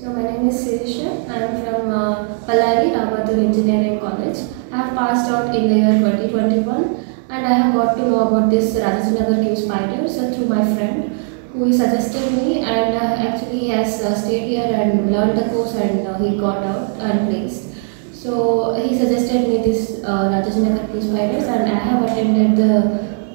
So my name is Shirisha. I am from uh, Pallari Ramadur Engineering College. I have passed out in the year 2021 and I have got to know about this Rajajinagar QSpider so through my friend who suggested me and uh, actually he has uh, stayed here and learned the course and uh, he got out and placed. So he suggested me this uh, Rajajinagar QSpiders and I have attended the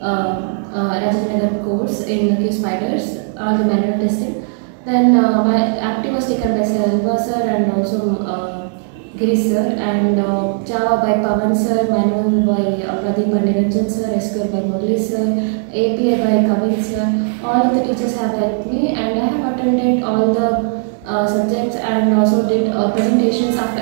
uh, uh, Rajajinagar course in QSpiders, all the manual testing. Then uh, my active was taken by Selva sir and also uh, Girish sir and uh, Java by Pavan sir, manual by uh, Pradeep Niranjan sir, SQL by Murli sir, API by Kavit sir. All of the teachers have helped me and I have attended all the uh, subjects and also did uh, presentations after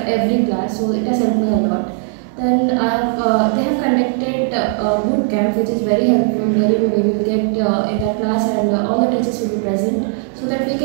every class so it has helped me a lot. Then I have, uh, they have conducted uh, a boot camp which is very helpful wherein we will get uh, in that class and all the teachers will be present so that we can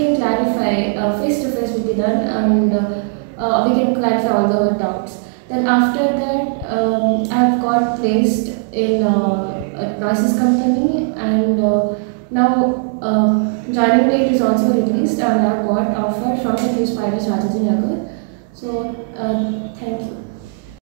face to face will be done and uh, uh, we can clarify all the doubts. Then after that um, I have got placed in uh, a process company and uh, now uh, joining date is also released and I got offer from the QSpiders Rajajinagar. So uh, thank you.